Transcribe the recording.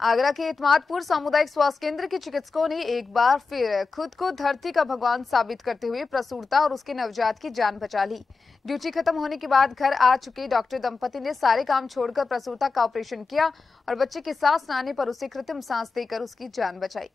आगरा के इतमादपुर सामुदायिक स्वास्थ्य केंद्र के चिकित्सकों ने एक बार फिर खुद को धरती का भगवान साबित करते हुए प्रसूरता और उसके नवजात की जान बचा ली। ड्यूटी खत्म होने के बाद घर आ चुके डॉक्टर दंपति ने सारे काम छोड़कर प्रसूरता का ऑपरेशन किया और बच्चे की सांस आने पर उसे कृत्रिम सांस देकर उसकी जान बचाई।